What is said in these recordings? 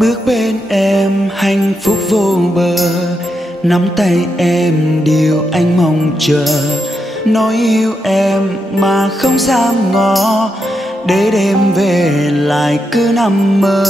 bước bên em, hạnh phúc vô bờ. Nắm tay em, điều anh mong chờ. Nói yêu em mà không dám ngỏ để đêm về lại cứ nằm mơ.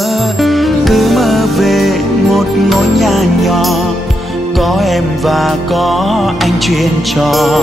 Cứ mơ về một ngôi nhà nhỏ. Có em và có anh chuyện trò.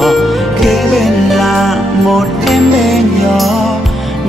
Kế bên là một em bé nhỏ.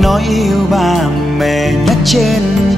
Nói yêu ba mẹ nhất trên đời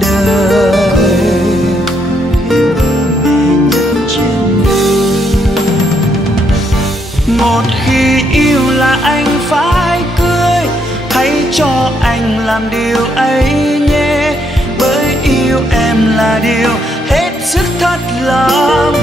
một khi yêu là anh phải cười, hãy cho anh làm điều ấy nhé. Bởi yêu em là điều hết sức thật lòng.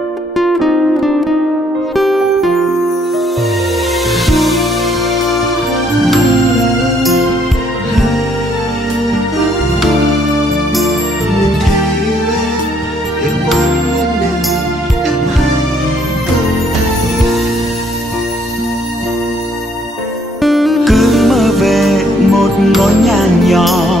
Ngôi nhà nhỏ.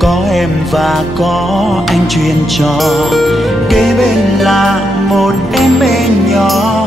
Có em và có anh truyền trò. Kế bên là một em bé nhỏ.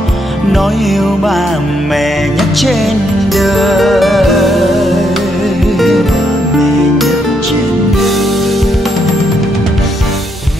Nói yêu ba mẹ nhất trên đời.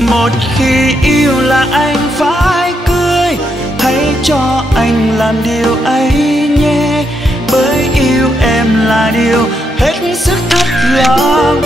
Một khi yêu là anh phải cười, hãy cho anh làm điều ấy nhé. Bởi yêu em là điều hết lắm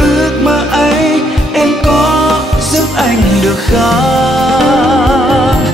ước mơ ấy, em có giúp anh được không?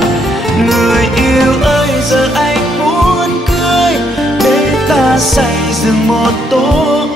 Người yêu ơi, giờ anh muốn cười để ta xây dựng một tổ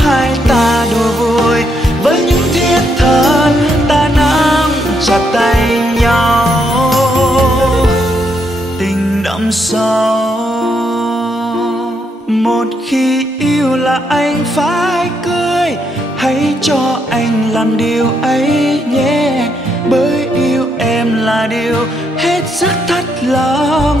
một khi yêu là anh phải cười. Hãy cho anh làm điều ấy nhé. Bởi yêu em là điều hết sức thất lòng.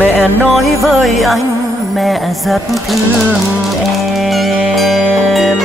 Mẹ nói với anh, mẹ rất thương em.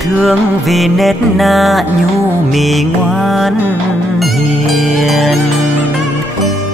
Thương vì nết na nhu mì ngoan hiền.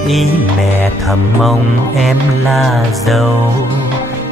Ý mẹ thầm mong em là giàu.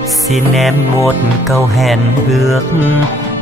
Xin em một câu hẹn ước,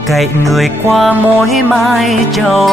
Cậy người qua mối mai trầu.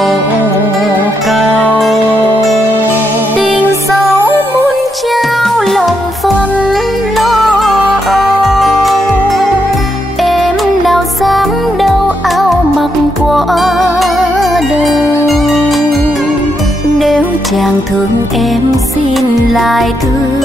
chàng thương em xin lại thư.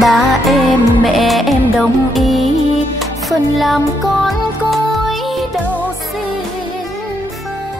Ba em, mẹ em đồng ý, phần làm con cối đầu xin vâng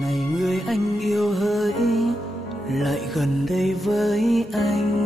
này người anh yêu hỡi, lại gần đây với anh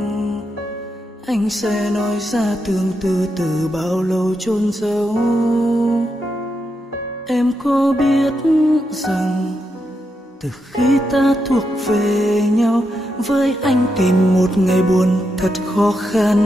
anh sẽ nói ra tương tư từ bao lâu chôn giấu. Em có biết rằng từ khi ta thuộc về nhau, với anh tìm một ngày buồn thật khó khăn.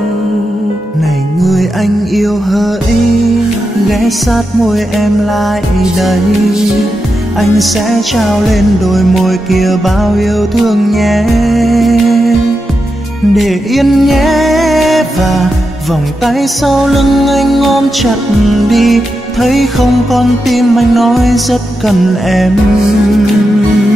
Này người anh yêu hỡi ghé sát môi em lại đây. Anh sẽ trao lên đôi môi kia bao yêu thương nhé. Để yên nhé và vòng tay sau lưng anh ôm chặt đi. Thấy không, con tim anh nói rất cần em.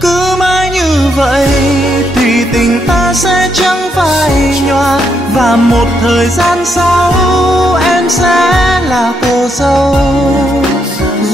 Cứ mãi như vậy thì tình ta sẽ chẳng phai nhòa, và một thời gian sau em sẽ là cô dâu.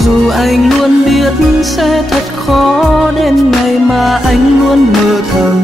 Dù anh luôn biết sẽ thật khó đến ngày mà anh luôn mơ thầm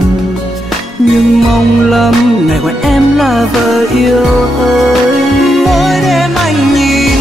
yêu ơi. Mỗi đêm anh nhìn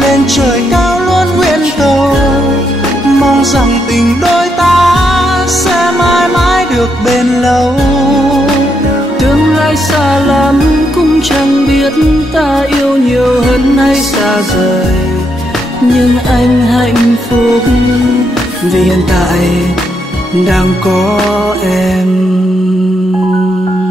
lên trời cao luôn nguyện cầu. Mong rằng tình đôi ta sẽ mãi mãi được bền lâu. Tương lai xa lắm cũng chẳng biết ta yêu nhiều hơn hay xa rời. Nhưng anh hạnh phúc vì hiện tại đang có